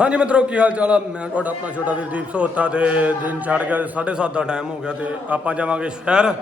ਹਾਂਜੀ ਮਿੱਤਰੋ, ਕੀ ਹਾਲ ਚਾਲ ਆ? ਮੈਂ ਤੁਹਾਡਾ ਆਪਣਾ ਛੋਟਾ ਵੀਰ ਦੀਪ ਸੋਤਾ ਤੇ ਦਿਨ ਚੜ ਗਿਆ 7:30 ਦਾ ਟਾਈਮ ਹੋ ਗਿਆ ਤੇ ਆਪਾਂ ਜਾਵਾਂਗੇ ਸ਼ਹਿਰ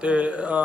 ਤੇ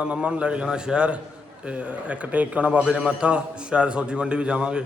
ਮੰਮਾ ਨੂੰ ਲੈ ਕੇ ਜਾਣਾ ਸ਼ਹਿਰ ਤੇ ਇੱਕ ਟੇਕ ਕੇ ਆਉਣਾ ਬਾਬੇ ਦੇ ਮੱਥਾ, ਸ਼ਹਿਰ ਸੌਜੀ ਮੰਡੀ ਵੀ ਜਾਵਾਂਗੇ।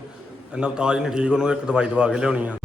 ਨਵਤਾਜ ਨਹੀਂ ਠੀਕ, ਉਹਨੂੰ ਇੱਕ ਦਵਾਈ ਦਵਾ ਕੇ ਲਿਆਉਣੀ ਆ।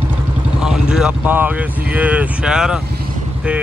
ਹਾਂਜੀ, ਆਪਾਂ ਆ ਗਏ ਸੀਗੇ ਸ਼ਹਿਰ ਤੇ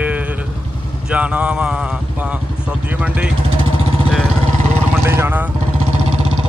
ਜਾਣਾ ਵਾ ਆਪਾਂ ਸੌਜੀ ਮੰਡੀ ਤੇ ਫਰੂਟ ਮੰਡੀ ਜਾਣਾ।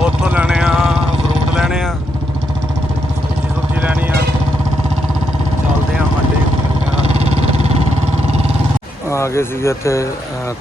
ਉੱਥੋਂ ਲੈਣੇ ਆ ਫਰੂਟ ਲੈਣੇ ਆ ਸਬਜ਼ੀ ਸੁਬਜ਼ੀ ਲੈਣੀ ਆ ਚੱਲਦੇ ਆ ਗਏ ਸੀਗੇ ਇੱਥੇ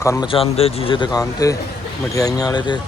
ਕਰਮਚੰਦ ਦੇ ਜੀ ਦੀ ਦੁਕਾਨ ਤੇ, ਮਠਿਆਈਆਂ ਵਾਲੇ ਤੇ।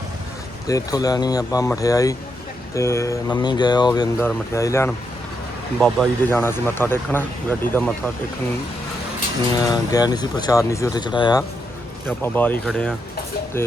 ਤੇ ਇੱਥੋਂ ਲੈਣੀ ਆਪਾਂ ਮਠਿਆਈ ਤੇ ਮੰਮੀ ਗਏ ਉਹ ਵੀ ਅੰਦਰ ਮਠਿਆਈ ਲੈਣ। ਬਾਬਾ ਜੀ ਦੇ ਜਾਣਾ ਸੀ ਮੱਥਾ ਟੇਕਣ, ਗੱਡੀ ਦਾ ਮੱਥਾ ਟੇਕਣ ਗਏ ਨਹੀਂ ਸੀ, ਪ੍ਰਚਾਰ ਨਹੀਂ ਸੀ ਉੱਥੇ ਚੜਾਇਆ। ਤੇ ਆਪਾਂ ਬਾਹਰ ਹੀ ਖੜੇ ਆ ਤੇ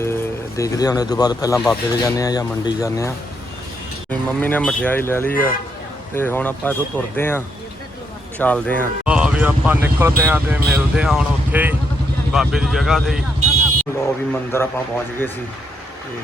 ਦੇਖਦੇ ਹਾਂ ਹੁਣ ਇਹ ਤੋਂ ਬਾਅਦ ਪਹਿਲਾਂ ਬਾਬੇ ਦੇ ਜਾਂਦੇ ਆ ਜਾਂ ਮੰਡੀ ਜਾਂਦੇ ਆ ਤੇ ਮੰਮੀ ਨੇ ਮਠਿਆਈ ਲੈ ਲਈ ਆ ਤੇ ਹੁਣ ਆਪਾਂ ਇਥੋਂ ਤੁਰਦੇ ਆ ਚੱਲਦੇ ਆ। ਆ ਵੀ ਆਪਾਂ ਨਿਕਲਦੇ ਆ ਤੇ ਮਿਲਦੇ ਆ ਹੁਣ ਉੱਥੇ ਹੀ, ਬਾਬੇ ਦੀ ਜਗ੍ਹਾ ਤੇ ਹੀ। ਲੋ ਵੀ ਮੰਦਿਰ ਆਪਾਂ ਪਹੁੰਚ ਗਏ ਸੀ ਤੇ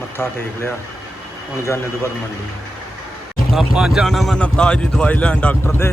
ਮੱਥਾ ਟੇਕ ਲਿਆ। ਹੁਣ ਜਾਣੇ ਤੋਂ ਬਾਅਦ ਮੰਡੀ। ਆਪਾਂ ਜਾਣਾ ਮੈਂ ਨਵਤਾਜ ਦੀ ਦਵਾਈ ਲੈਣ ਡਾਕਟਰ ਦੇ।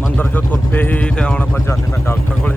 ਮੰਦਿਰ ਚੋਂ ਤੁਰ ਪਏ ਸੀ ਤੇ ਹੁਣ ਆਪਾਂ ਜਾਂਦੇ ਮੈਂ ਡਾਕਟਰ ਕੋਲੇ।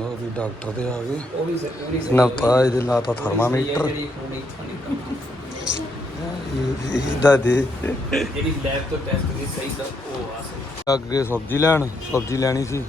ਲੋ ਵੀ ਡਾਕਟਰ ਦੇ ਆ ਗਏ। ਨਵਤਾਜ ਦੇ ਲਾਤਾ ਥਰਮਾਮੀਟਰ ਇਹਦਾ ਦੇ। ਜਿਹੜੀ ਲੈਬ ਤੋਂ ਟੈਸਟ ਕੀਤੀ ਸਹੀ ਤਾਂ ਉਹ ਆ ਸਹੀ। ਅੱਗੇ ਸਬਜ਼ੀ ਲੈਣ ਸਬਜ਼ੀ ਲੈਣੀ ਸੀ।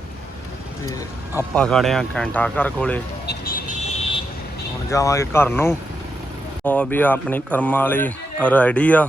ਤੇ ਆਪਾਂ ਖੜੇ ਆ ਘੰਟਾ ਘਰ ਕੋਲੇ। ਹੁਣ ਜਾਵਾਂਗੇ ਘਰ ਨੂੰ। ਉਹ ਵੀ ਆਪਣੀ ਕਰਮਾਂ ਵਾਲੀ ਰੈਡੀ ਆ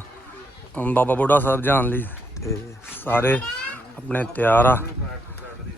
ਹੁਣ ਬਾਬਾ ਬੁੱਢਾ ਸਾਹਿਬ ਜਾਣ ਲਈ। ਤੇ ਸਾਰੇ ਆਪਣੇ ਤਿਆਰ ਆ।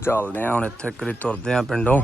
ਚੱਲਦੇ ਆ, ਹੁਣ ਇੱਥੇ ਕਰੀ ਤੁਰਦੇ ਆ ਪਿੰਡੋਂ।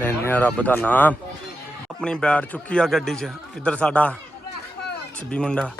ਲੈਨੇ ਆ ਰੱਬ ਦਾ ਨਾਮ। ਆਪਣੀ ਬੈਠ ਚੁੱਕੀ ਆ ਗੱਡੀ 'ਚ, ਇੱਧਰ ਸਾਡਾ ਛੱਬੀ ਮੁੰਡਾ।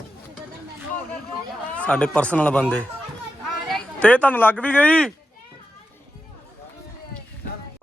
ਸਾਡੇ ਪਰਸਨਲ ਬੰਦੇ। ਤੇ ਤੁਹਾਨੂੰ ਲੱਗ ਵੀ ਗਈ?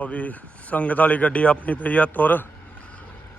ਉਹ ਵੀ, ਸੰਗਤ ਵਾਲੀ ਗੱਡੀ ਆਪਣੀ ਪਈ ਆ ਤੁਰ।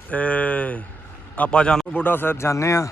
ਤੇ ਆਪਾਂ ਜਾਨ ਬੁੱਢਾ ਸਾਹਿਬ ਜਾਂਦੇ ਆ।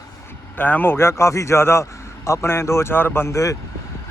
ਟਾਈਮ ਹੋ ਗਿਆ ਕਾਫੀ ਜ਼ਿਆਦਾ। ਆਪਣੇ 2-4 ਬੰਦੇ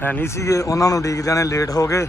ਹੈ ਨਹੀਂ ਸੀਗੇ, ਉਹਨਾਂ ਨੂੰ ਉਡੀਕਦਿਆਂ ਨੇ ਲੇਟ ਹੋ ਗਏ।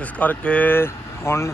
ਇਸ ਕਰਕੇ ਹੁਣ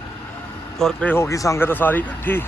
ਤੁਰ ਪਏ, ਹੋ ਗਈ ਸੰਗਤ ਸਾਰੀ ਇਕੱਠੀ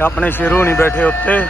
ਆਪਣੇ ਸ਼ੇਰੋ ਨਹੀਂ ਬੈਠੇ ਉੱਤੇ।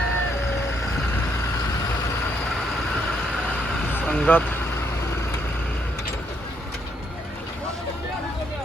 ਸੰਗਤ।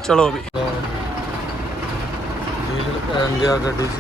ਚਲੋ ਵੀ। ਡੀਜ਼ਲ ਗੱਡੀ 'ਚ।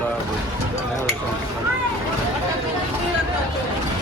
ਲਾ ਬਈ।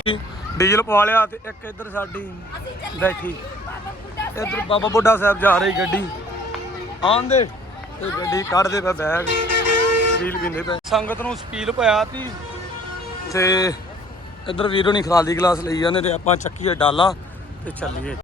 ਡੀਜ਼ਲ ਪਵਾ ਲਿਆ ਤੇ ਇੱਕ ਇੱਧਰ ਸਾਡੀ ਬੈਠੀ। ਇੱਧਰ ਬਾਬਾ ਬੁੱਢਾ ਸਾਹਿਬ ਜਾ ਰਹੀ ਗੱਡੀ। ਆਂਦੇ ਤੇ ਗੱਡੀ ਕੱਢਦੇ ਪਏ ਬੈਗ ਸਪੀਲ ਪੀਂਦੇ ਪਏ। ਸੰਗਤ ਨੂੰ ਸਪੀਲ ਪਾਇਆ ਤੀ ਤੇ ਇੱਧਰ ਵੀਰੋ ਨਹੀਂ ਖਲਾਲੀ ਗਲਾਸ ਲਈ ਜਾਂਦੇ ਤੇ ਆਪਾਂ ਚੱਕੀਏ ਡਾਲਾ ਤੇ ਚੱਲੀਏ।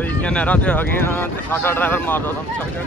ਅਸੀਂ ਨਹਿਰਾਂ ਤੇ ਆ ਗਏ ਆ ਤੇ ਸਾਡਾ ਡਰਾਈਵਰ ਮਾਰਦਾ ਸਾਨੂੰ ਚੱਕ ਚੱਕ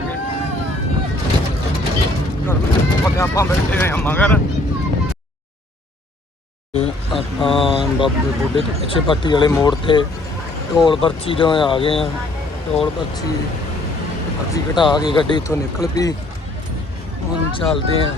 ਕੇ ਆਪਾਂ ਬੈਠੇ ਹੋਏ ਆ ਮਗਰ। ਆਪਾਂ ਬਾਬੇ ਬੁੱਢੇ ਤੋਂ ਪਿੱਛੇ ਪੱਟੀ ਵਾਲੇ ਮੋੜ ਤੇ ਢੋਲ ਪਰਚੀ ਤੋਂ ਆ ਗਏ ਆ। ਢੋਲ ਪਰਚੀ ਪਰਚੀ ਘਟਾ ਕੇ ਗੱਡੀ ਇੱਥੋਂ ਨਿਕਲ ਪਈ। ਹੁਣ ਚੱਲਦੇ ਆ।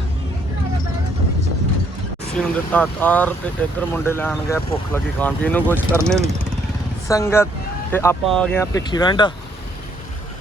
ਅਸੀਂ ਨੂੰ ਦਿੱਤਾ ਤਾਰ ਤੇ ਇੱਧਰ ਮੁੰਡੇ ਲੈਣ ਗਏ ਭੁੱਖ ਲੱਗੀ ਖਾਣ ਪੀਣ ਨੂੰ ਕੁਝ ਕਰਨੇ ਨਹੀਂ। ਸੰਗਤ ਤੇ ਆਪਾਂ ਆ ਗਏ ਆ ਭਿੱਖੀ ਵੰਡ।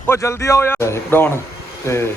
ਉਹ ਜਲਦੀ ਆਓ ਯਾਰ। ਕਢਾਉਣ ਤੇ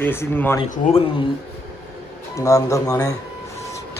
ਏਸੀ ਮਾਣੀ ਖੂਬ। ਆਨੰਦ ਮਾਣੇ।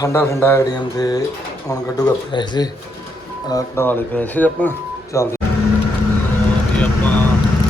ਠੰਡਾ ਠੰਡਾ ਗੜੀਆਂ ਤੇ ਹੁਣ ਕੱਢੂਗਾ ਪੈਸੇ। ਆ ਕਢਵਾ ਲਏ ਪੈਸੇ ਆਪਾਂ ਚੱਲਦੇ। ਵੀ ਆਪਾਂ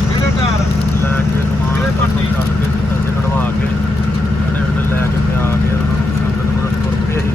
ਕਿਹੜੇ ਟਾਰ ਲੈ ਕੇ ਸਮਾਨ ਪੱਟੀ ਕਰਕੇ ਪੈਸੇ? ਕਢਵਾ ਕੇ ਉਹਨੇ ਉਹਨੇ ਲੈ ਕੇ ਤੇ ਆ ਕੇ ਉਹਨਾਂ ਨੂੰ ਸੰਗਤ ਨੂੰ ਤੁਰ ਪਏ ਸੀ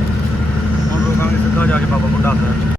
ਹੁਣ ਰੋਕਾਂਗੇ ਸਿੱਧਾ ਜਾ ਕੇ ਬਾਬਾ ਬੁੱਢਾ ਸਾਹਿਬ।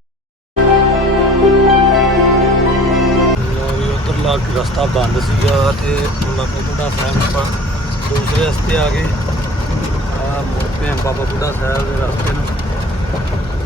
ਉਧਰ ਲਾ ਕੇ ਰਸਤਾ ਬੰਦ ਸੀਗਾ ਤੇ ਬਾਬਾ ਬੁੱਢਾ ਸਾਹਿਬ ਆਪਾਂ ਦੂਸਰੇ ਰਸਤੇ ਆ ਗਏ। ਆ ਬਾਬਾ ਬੁੱਢਾ ਸਾਹਿਬ ਦੇ ਰਸਤੇ ਨੂੰ,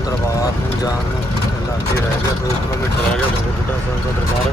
ਦਰਬਾਰ ਨੂੰ ਜਾਣ ਨੂੰ ਲਾਗੇ ਰਹਿ ਗਿਆ 2 ਕਿਲੋਮੀਟਰ ਰਹਿ ਗਿਆ ਬਾਬਾ ਬੁੱਢਾ ਸਾਹਿਬ ਦਾ ਦਰਬਾਰ।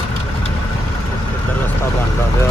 ਇੱਧਰ ਰਸਤਾ ਬਣਦਾ ਪਿਆ।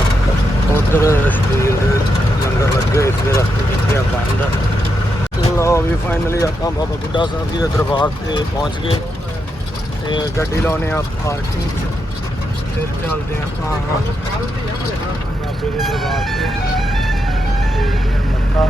ਉਧਰ ਸਟੀਲ ਦੇ ਲੰਗਰ ਲੱਗੇ ਇਸਲੇ ਰਸਤੇ ਕਿੱਥੇ ਆ ਬੰਦ ਲਓ ਵੀ ਫਾਈਨਲੀ ਆਪਾਂ ਬਾਬਾ ਬੁੱਢਾ ਸਾਹਿਬ ਜੀ ਦੇ ਦਰਬਾਰ ਤੇ ਪਹੁੰਚ ਗਏ। ਤੇ ਗੱਡੀ ਲਾਉਨੇ ਆ ਪਾਰਕਿੰਗ 'ਚ। ਤੇ ਚੱਲਦੇ ਆਪਾਂ ਬਾਬੇ ਦੇ ਦਰਬਾਰ ਤੇ ਮੱਥਾ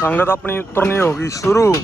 ਸੰਗਤ ਆਪਣੀ ਉਤਰਨੀ ਹੋ ਗਈ ਸ਼ੁਰੂ।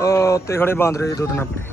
ਉਹ ਉੱਤੇ ਖੜੇ ਬਾਂਦ ਦੋ ਦਿਨ ਆਪਣੇ।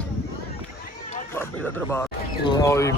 ਬਾਬੇ ਦਾ ਦਰਬਾਰ। ਲਓ ਜੀ,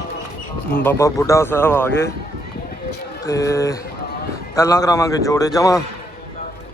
ਬਾਬਾ ਬੁੱਢਾ ਸਾਹਿਬ ਆ ਗਏ। ਤੇ ਪਹਿਲਾਂ ਕਰਾਵਾਂਗੇ ਜੋੜੇ ਜਾਵਾਂ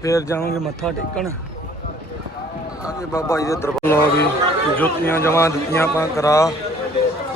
ਫਿਰ ਜਾਵਾਂਗੇ ਮੱਥਾ ਟੇਕਣ। ਆਗੇ ਬਾਬਾ ਜੀ ਦੇ ਦਰਬਾਰ। ਲੋ ਵੀ ਜੁੱਤੀਆਂ ਜਮਾ ਦਿੱਤੀਆਂ ਆਪਾਂ ਕਰਾ।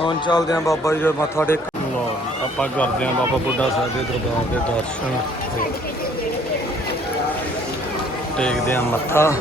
ਹੁਣ ਚੱਲਦੇ ਆਂ ਬਾਬਾ ਜੀ ਦੇ ਮੱਥਾ ਟੇਕਣ। ਲੋ ਆਪਾਂ ਕਰਦੇ ਆਂ ਬਾਬਾ ਬੁੱਢਾ ਸਾਹਿਬ ਦੇ ਦਰਬਾਰ ਦੇ ਦਰਸ਼ਨ। ਟੇਕਦੇ ਆ ਮੱਥਾ।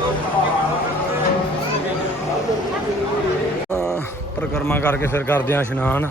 ਅਹ ਪਰਿਕਰਮਾ ਕਰਕੇ ਫਿਰ ਕਰਦੇ ਆਂ ਇਸ਼ਨਾਨ।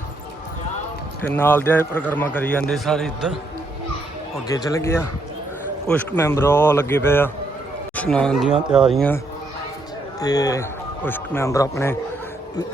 ਤੇ ਨਾਲ ਦੇ ਪਰਿਕਰਮਾ ਕਰੀ ਜਾਂਦੇ ਸਾਰੇ ਇੱਧਰ। ਅੱਗੇ ਚਲ ਗਿਆ ਕੁਛ ਕੁ ਮੈਂਬਰ ਉਹ ਲੱਗੇ ਪਏ ਆ। ਇਸ਼ਨਾਨ ਦੀਆਂ ਤਿਆਰੀਆਂ। ਤੇ ਕੁਛ ਕੁ ਮੈਂਬਰ ਆਪਣੇ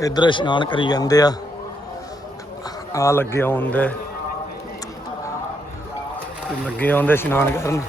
ਇੱਧਰ ਇਸ਼ਨਾਨ ਕਰੀ ਜਾਂਦੇ ਆ। ਆ ਲੱਗੇ ਆਉਂਦੇ। ਲੱਗੇ ਆਉਂਦੇ ਇਸ਼ਨਾਨ ਕਰਨ।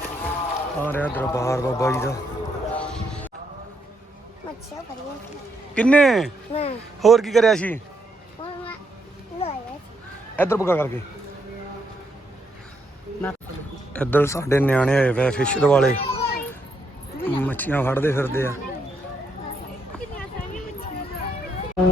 ਆ ਰਿਹਾ ਦਰਬਾਰ ਬਾਬਾ ਜੀ ਦਾ। ਮੱਛੀਆਂ ਫੜੀਆਂ ਸੀ। ਕਿੰਨੇ? ਮੈਂ। ਹੋਰ ਕੀ ਕਰਿਆ ਸੀ? ਹੁਣ ਮੈਂ ਲਾਇਆ ਸੀ। ਇੱਧਰ ਬੁਕਾ ਕਰਕੇ। ਇੱਧਰ ਸਾਡੇ ਨਿਆਣੇ ਹੋਏ ਪਏ ਫਿਸ਼ਰ ਵਾਲੇ ਮੱਛੀਆਂ ਫੜਦੇ ਫਿਰਦੇ ਆ।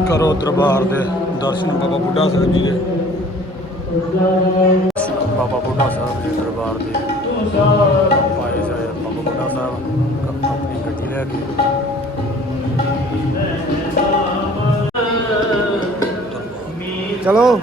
ਕਰੋ ਦਰਬਾਰ ਦੇ ਦਰਸ਼ਨ ਬਾਬਾ ਬੁੱਢਾ ਸਾਹਿਬ ਜੀ ਦੇ। ਬਾਬਾ ਬੁੱਢਾ ਸਾਹਿਬ ਦੇ ਦਰਬਾਰ ਦੇ। ਆਪਣੀ ਗੱਡੀ ਚਲੋ।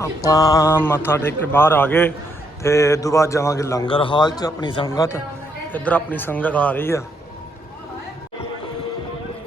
ਆਪਾਂ ਮੱਥਾ ਟੇਕ ਕੇ ਬਾਹਰ ਆ ਗਏ ਤੇ ਇਦੋਂ ਜਾਵਾਂਗੇ ਲੰਗਰ ਹਾਲ 'ਚ ਆਪਣੀ ਸੰਗਤ। ਇੱਧਰ ਆਪਣੀ ਸੰਗਤ ਆ ਰਹੀ ਆ।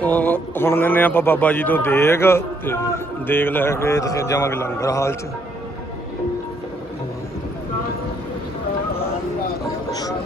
ਹੁਣ ਲੈਨੇ ਆਪਾਂ ਬਾਬਾ ਜੀ ਤੋਂ ਦੇਗ ਤੇ ਦੇਗ ਲੈ ਕੇ ਤੇ ਫਿਰ ਜਾਵਾਂਗੇ ਲੰਗਰ ਹਾਲ 'ਚ।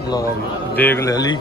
ਲਓ, ਦੇਗ ਲੈ ਲਈ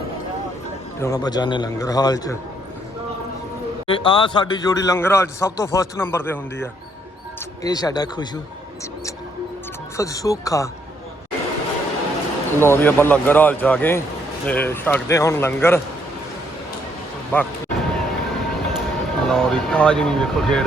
ਤੇ ਹੁਣ ਆਪਾਂ ਜਾਣੇ ਲੰਗਰ ਹਾਲ 'ਚ। ਤੇ ਆ ਸਾਡੀ ਜੋੜੀ ਲੰਗਰ ਹਾਲ 'ਚ ਸਭ ਤੋਂ ਫਸਟ ਨੰਬਰ ਤੇ ਹੁੰਦੀ ਆ। ਇਹ ਸਾਡਾ ਖੁਸ਼ੂ। ਫਤ ਸੁੱਖਾ। ਲੋ ਵੀ ਆਪਾਂ ਲੰਗਰ ਹਾਲ 'ਚ ਆ ਗਏ ਤੇ ਛਕਦੇ ਹਾਂ ਹੁਣ ਲੰਗਰ। ਬਾਕੀ ਲੋ ਵੀ ਤਾਜ ਨਹੀਂ ਵੇਖੋ ਗੇਟ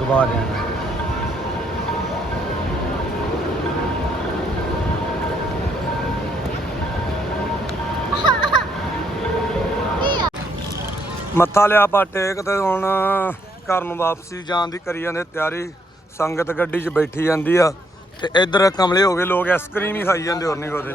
ਗਵਾ ਦੇਣਾ ਮੱਥਾ ਲਿਆ ਆਪਾਂ ਟੇਕ ਤੇ ਹੁਣ ਘਰ ਨੂੰ ਵਾਪਸੀ ਜਾਣ ਦੀ ਕਰੀ ਜਾਂਦੇ, ਤਿਆਰੀ। ਸੰਗਤ ਗੱਡੀ 'ਚ ਬੈਠੀ ਜਾਂਦੀ ਆ। ਤੇ ਇੱਧਰ ਕਮਲੇ ਹੋ ਗਏ, ਲੋਕ ਆਈਸਕ੍ਰੀਮ ਹੀ ਖਾਈ ਜਾਂਦੇ ਹੋਰ ਨਹੀਂ ਕੋਦੇ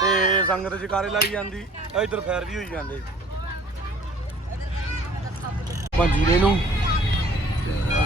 ਤੇ ਸੰਗਤ ਜਕਾਰੇ ਲਾਈ ਜਾਂਦੀ, ਇੱਧਰ ਫੈਰ ਵੀ ਹੋਈ ਜਾਂਦੇ। ਆਪਾਂ ਜੀਰੇ ਨੂੰ।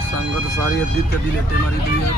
ਸੰਗਤ ਸਾਰੀ ਅੱਧੀ ਤੇ ਅੱਧੀ ਲੇਟੇ ਮਾਰੀ ਪਈ ਆ।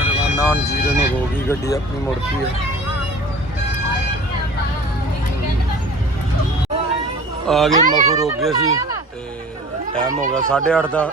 ਰਵਾਨਾ ਹੁਣ ਜੀਰੇ ਨੂੰ ਹੋ ਗਈ ਗੱਡੀ ਆਪਣੀ ਮੁੜਦੀ ਆ। ਆ ਗਏ ਮਖੂ ਰੁਕ ਗਏ ਸੀ। ਤੇ ਟਾਈਮ ਹੋ ਗਿਆ 8:30 ਦਾ।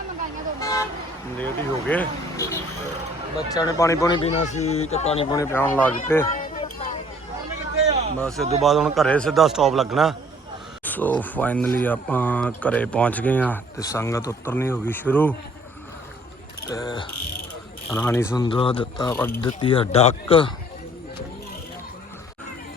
ਲੇਟ ਹੀ ਹੋ ਗਏ। ਬੱਚਿਆਂ ਨੇ ਪਾਣੀ ਪੂਣੀ ਪੀਣਾ ਸੀ ਤੇ ਪਾਣੀ ਪੂਣੀ ਪਿਆਉਣ ਲੱਗ ਪਏ। ਬਸ ਇਹ ਤੋਂ ਬਾਅਦ ਹੁਣ ਘਰੇ ਸਿੱਧਾ ਸਟਾਪ ਲੱਗਣਾ। ਸੋ ਫਾਈਨਲੀ ਆਪਾਂ ਘਰੇ ਪਹੁੰਚ ਗਏ ਆ ਤੇ ਸੰਗਤ ਉਤਰਨੀ ਹੋ ਗਈ ਸ਼ੁਰੂ ਤੇ ਰਾਣੀ ਸੁੰਦਰਾ ਦਿੱਤਾ ਦਿੱਤੀ ਆ ਡੱਕ।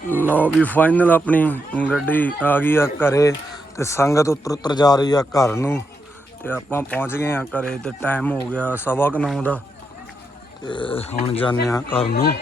ਲਓ ਵੀ ਫਾਈਨਲ ਆਪਣੀ ਗੱਡੀ ਆ ਗਈ ਆ ਘਰੇ ਤੇ ਸੰਗਤ ਉੱਤਰ ਉੱਤਰ ਜਾ ਰਹੀ ਆ ਘਰ ਨੂੰ ਤੇ ਆਪਾਂ ਪਹੁੰਚ ਗਏ ਆ ਘਰੇ ਤੇ ਟਾਈਮ ਹੋ ਗਿਆ ਸਵਾ ਕੁ ਦਾ ਤੇ ਹੁਣ ਜਾਂਦੇ ਆ ਘਰ ਨੂੰ।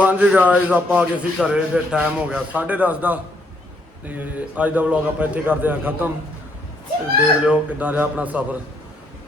ਸੋ ਹਾਂਜੀ ਗਾਇਸ ਆਪਾਂ ਆ ਗਏ ਸੀ ਘਰੇ ਤੇ ਟਾਈਮ ਹੋ ਗਿਆ 10:30 ਦਾ। ਤੇ ਅੱਜ ਦਾ ਵਲੌਗ ਆਪਾਂ ਇੱਥੇ ਕਰਦੇ ਹਾਂ ਖਤਮ। ਤੇ ਦੇਖ ਲਿਓ ਕਿੱਦਾਂ ਰਿਹਾ ਆਪਣਾ ਸਫ਼ਰ।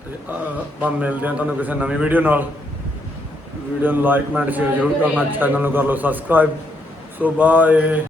ਤੇ ਆਪਾਂ ਮਿਲਦੇ ਹਾਂ ਤੁਹਾਨੂੰ ਕਿਸੇ ਨਵੀਂ ਵੀਡੀਓ ਨਾਲ। ਵੀਡੀਓ ਨੂੰ ਲਾਈਕ ਕਮੈਂਟ ਸ਼ੇਅਰ ਜ਼ਰੂਰ ਕਰਨਾ ਚੈਨਲ ਨੂੰ ਕਰ ਲਓ ਸਬਸਕ੍ਰਾਈਬ ਸੋ ਬਾਏ